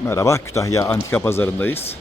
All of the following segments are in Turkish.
Merhaba, Kütahya Antika Pazarı'ndayız.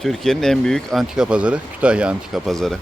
Türkiye'nin en büyük antika pazarı Kütahya Antika Pazarı.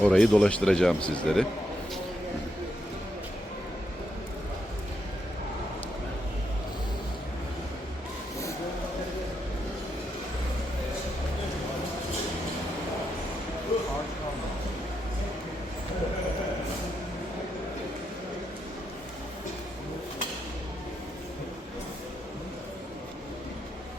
Orayı dolaştıracağım sizleri.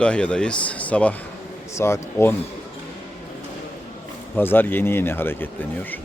Kütahya'dayız. Sabah saat 10. Pazar yeni yeni hareketleniyor.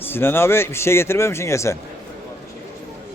Sinan abi bir şey getirmemişsin ya sen.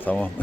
Tamam.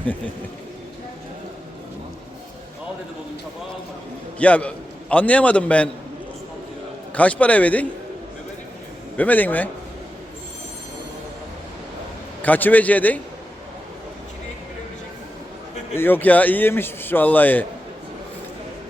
ya anlayamadım ben. Kaç para verdin? Vermedin mi? Kaçı verecektin? E, Yok ya iyi yemişmiş vallahi.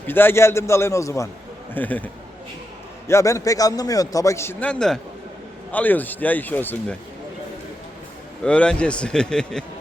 Bir daha geldim de alayım o zaman. ya ben pek anlamıyorum tabak işinden de. Alıyoruz işte ya iş olsun diye.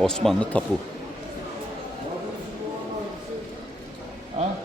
Osmanlı tapu. Ha?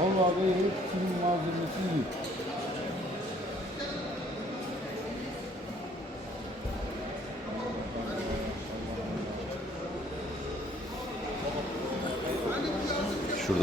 Vallahi böyle kimin malzemesi iyi.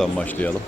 Şuradan başlayalım.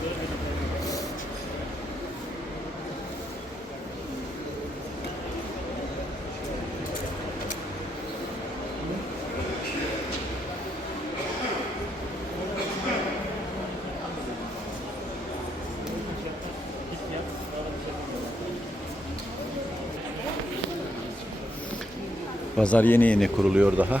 Pazar yeni yeni kuruluyor daha.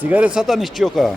Sigara satan işçi yok ha.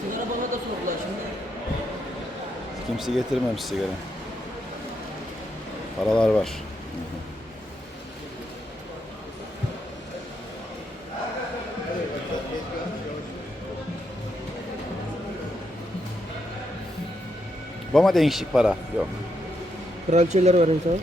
Sigara bana da sordular şimdi. Kimse getirmemiş sigara. Paralar var. Ama değişik para. Yok. Kraliçeler verin sana.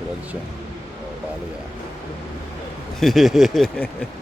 Kraliçe. Pahalı ya.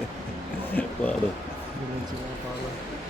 Pahalı.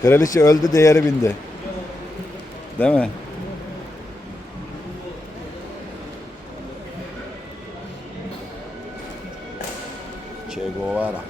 Kraliçe öldü değeri bindi. Değil mi? Che Guevara.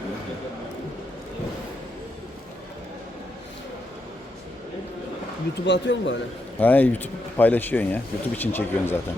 YouTube'a atıyor mu böyle? Ha YouTube paylaşıyorsun ya. YouTube için çekiyorsun zaten.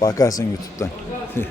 Bakarsın YouTube'dan.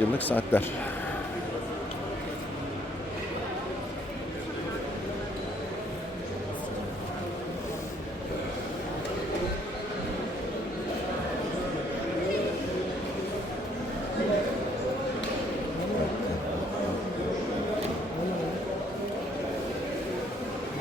yıllık saatler.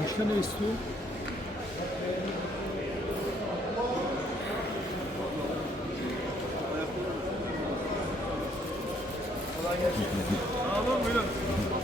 Başka ne istiyor?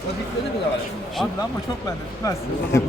Trafikleri mi var? Abi lamba çok bende tutmaz.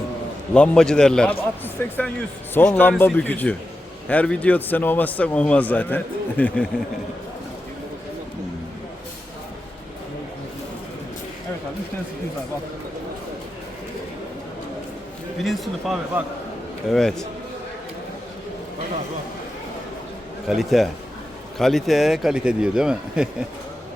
Lambacı derler. Abi 60 80 100. Son lamba tanesi 200. bükücü. Her videoda sen olmazsan olmaz zaten. Evet abi 3 tane 800 var bak. Birinci sınıf abi bak. Evet. Bak abi bak. Kalite. Kalite, kalite diyor değil mi?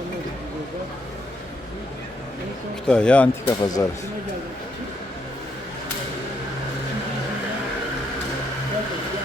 Anladı burada. Kütahya Antika Pazarı. Ama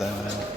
that.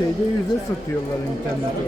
Şeyde yüzde satıyorlar internette.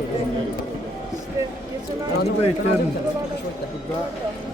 Adı da Ethereum.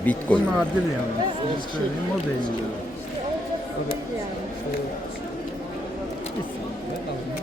Bu Bitcoin. nadir söyleyeyim o da 50 lira.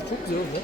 Çok güzel oldu.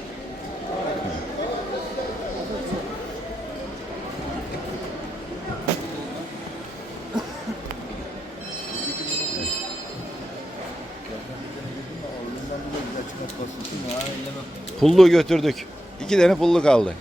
Pulluğu götürdük. İki tane pullu kaldı.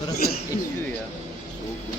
taraftan esiyor ya. Soğuk bu.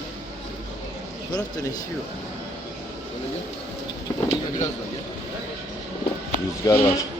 Taraftan esiyor. Biraz daha gel. Rüzgar var.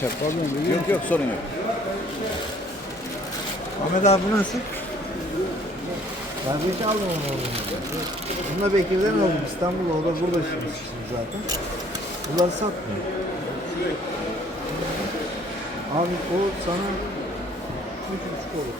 Geçer. Yok yok sorun yok. Ahmet abi nasıl? Ben beş aldım onu oğlum. Bununla Bekir'den aldım İstanbul'da. O da burada şimdi zaten. Bunları satmıyor. Abi o sana üç buçuk olur.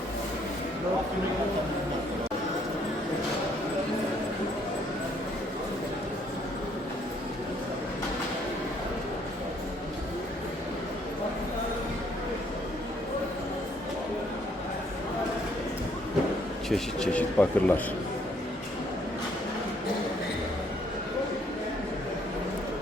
Bakırlar.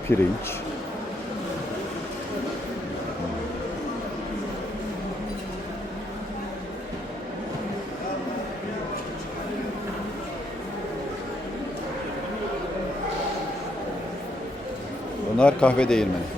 Pirinç. Bunlar kahve değirmeni.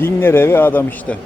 Bin lira ve adam işte.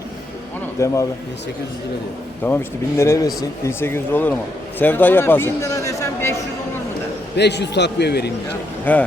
Dem abi. 1800 lira diyor. Tamam işte bin liraya versin. 1800 olur mu? Sevda yaparsın. 1000 lira desem 500 olur mu der. 500 takviye vereyim diyecek. He.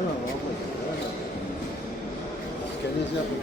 Veremem abla. Veremem. Kendiniz yapın.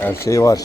Her şey var.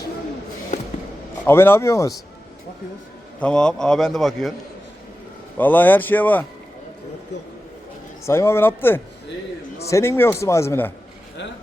Abi ne yapıyorsunuz? Bakıyoruz. Tamam. Abi ben de bakıyorum. Vallahi her şeye var. Yok yok. Sayın abi ne yaptın? Senin mi yoksa malzemene?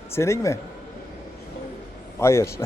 Senin mi? Hayır.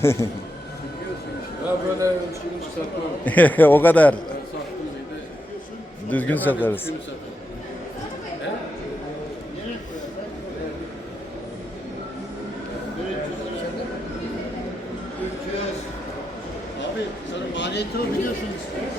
Ya böyle şimdi satmam. o kadar. Ben sattım. Düzgün satarız. Günü satarım. Abi o biliyorsun.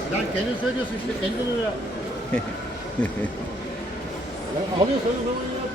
Sen kendin söylüyorsun işte 50 lira. ya alıyorsan o zaman yap.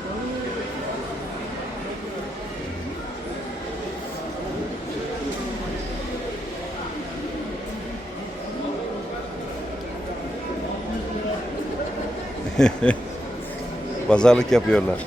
Pazarlık yapıyorlar.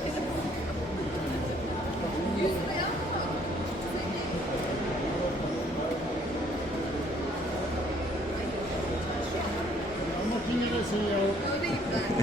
Ama kim neresin ya? Öyleyim ben. 200 lira al, 200 lira al git. Yok. 299 olsun. Sen beni 250'ye de adam arada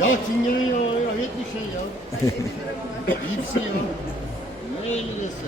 ya. Çingene ya, ya yetmiş şey ya. İyisi ya. Ne eylesi?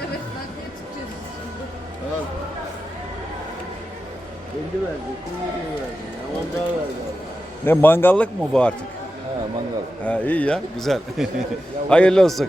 Evet nakliye tutacağız. Ha, 50 verdi. Kim 20 verdi? Ya 10 daha verdi. Ne mangallık mı bu artık? Ha mangal. Ha iyi ya güzel. Hayırlı olsun.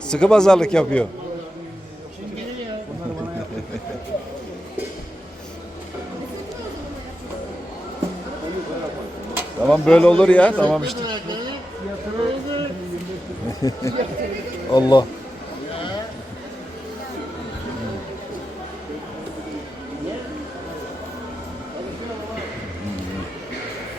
Sıkı pazarlık yapıyor. Tamam böyle olur ya. Tamam işte. Allah.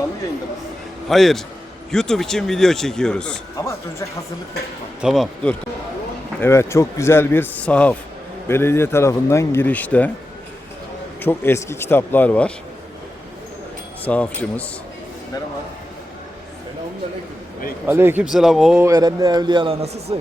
Canlı yayında mı? Hayır. YouTube için video çekiyoruz. Ama önce hazırlık yapma. Tamam dur. Evet çok güzel bir sahaf. Belediye tarafından girişte. Çok eski kitaplar var. Sahafçımız. Merhaba. Aleyküm selam. Oo Eren'le Evliyalar nasılsın?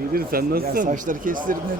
İyidir sen Ya nasılsın? saçları kestirdin.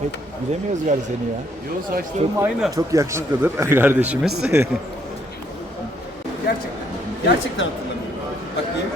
Pek bilemiyoruz galiba seni ya. Yo saçlarım aynı. Çok yakışıklıdır kardeşimiz. Gerçekten. Hatırlamıyorum. Bakayım.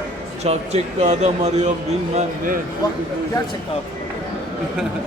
Çapçek bir adam arıyor bilmem ne. Bak gerçekten hatırlamıyorum.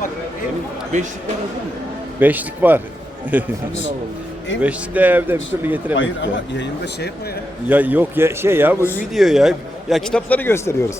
Bak ev, Beşlikler hazır mı? Beşlik var. Beşlik de evde bir türlü getiremedik hayır ya. ama yayında şey yapma ya. Ya yok ya şey ya bu video ya. Ya kitapları gösteriyoruz.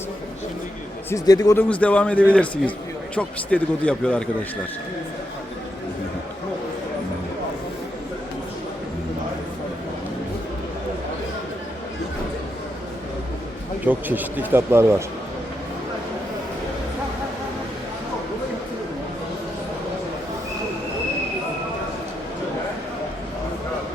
Siz dedikodunuz devam edebilirsiniz. Çok pis dedikodu yapıyor arkadaşlar. Çok çeşitli kitaplar var.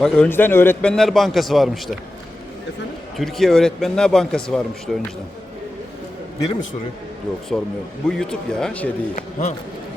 Bak önceden Öğretmenler Bankası varmıştı. Efendim? Türkiye Öğretmenler Bankası varmıştı önceden. Biri mi soruyor? Yok sormuyorum. Bu YouTube ya şey değil. Ha.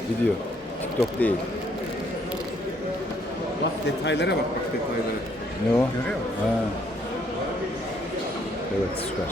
Video. TikTok değil. Bak detaylara bak bak detaylara. Ne o? Görüyor musun? Ha. Evet süper.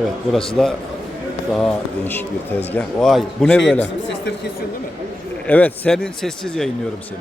Evet burası da daha değişik bir tezgah. Vay bu ne Şey, böyle? Sesleri kesiyorsun değil mi? Evet senin sessiz yayınlıyorum seni.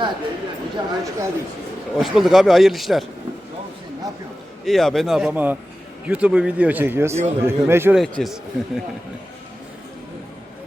Evet. Hocam hoş geldin. Hoş bulduk abi hayırlı işler. Ne yapıyorsun? İyi ya ben ne yapayım ama YouTube'u video çekiyoruz. Meşhur edeceğiz.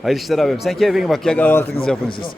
hayırlı işler abim. Sen keyfine bak ya kahvaltınızı yapın siz.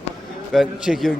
Ben çekiyorum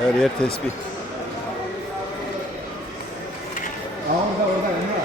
Her yer tesbih. Orada orada Emre.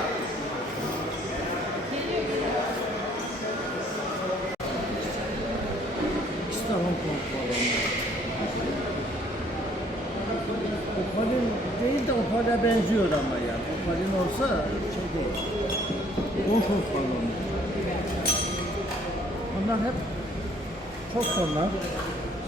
İstanbul Konferansı. Opal'in değil de Opal'e benziyor ama yani. Opal'in olsa şey değil. Konfor balonu. Onlar hep çok onlar.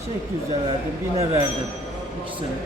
800'e verdim, 1000'e verdim. İkisini.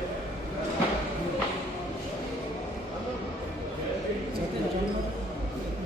Zaten canlar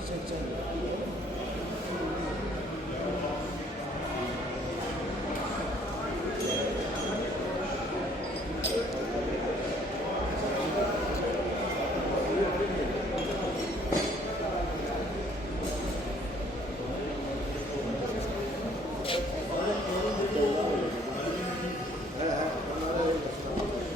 180 lira.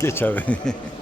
Geç abi.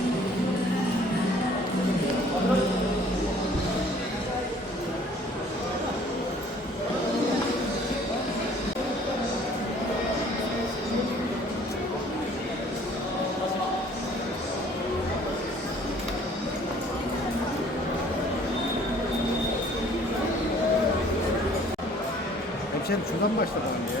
sen şuradan başlamadın ya.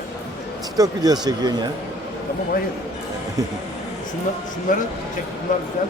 TikTok videosu çekiyorsun ya. Tamam hayır. Şunlar, şunları çek bunlar güzel.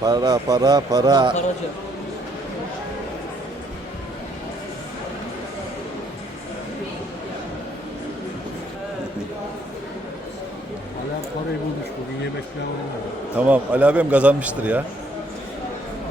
Para para para. Karaca. Allah parayı bulmuş bugün yemek falan. Tamam Ali abim kazanmıştır ya.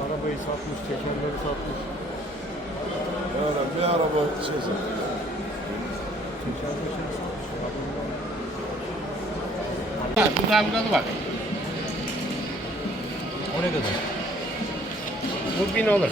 Arabayı satmış, tekerleri satmış. Yani bir araba şey satmış. Ha, bu damgalı bak. O ne kadar? Bu bin olur.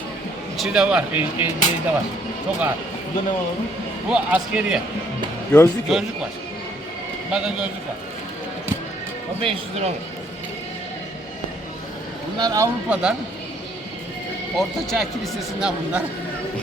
İçi de var, e, de var. Çok ağır. Bu da ne var onun? Bu askeriye. Gözlük. Gözlük var. Bakın gözlük var. O 500 lira olur. Bunlar Avrupa'dan. Orta Çağ Kilisesi'nden bunlar.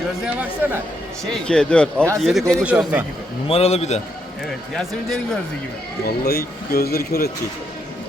Gözlüğe baksana. Şey, 2, 4, 6, Yasemin 7 Deri kollu gözlüğü gibi. Numaralı bir de. Evet, Yasemin Deri gözlüğü gibi. Vallahi gözleri kör edecek.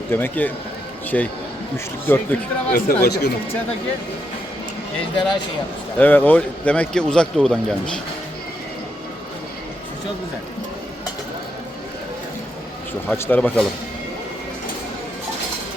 Demek ki şey üçlük dörtlük. Şey, kültüre baksana, Evet, başkanım. Fırçadaki ejderha şey yapmışlar. Evet o demek ki uzak doğudan gelmiş. Şu çok güzel. Şu haçlara bakalım.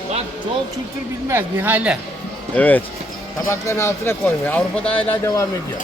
Bak çoğu kültür bilmez Nihale. Evet. Tabakların altına koymuyor. Avrupa'da hala devam ediyor.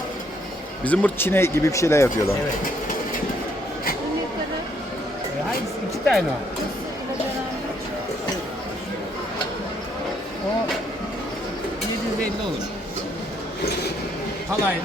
Bizim burada Çin'e gibi bir şeyler yapıyorlar. Evet. E, hangisi? İki tane o. O 750 olur. Halaylı.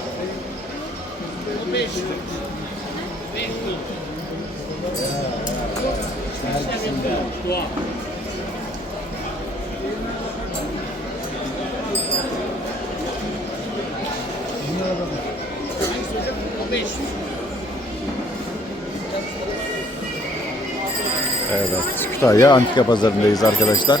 Evet. Kütahya Antika Pazarı'ndayız arkadaşlar.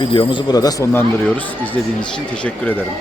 Videomuzu burada sonlandırıyoruz. İzlediğiniz için teşekkür ederim.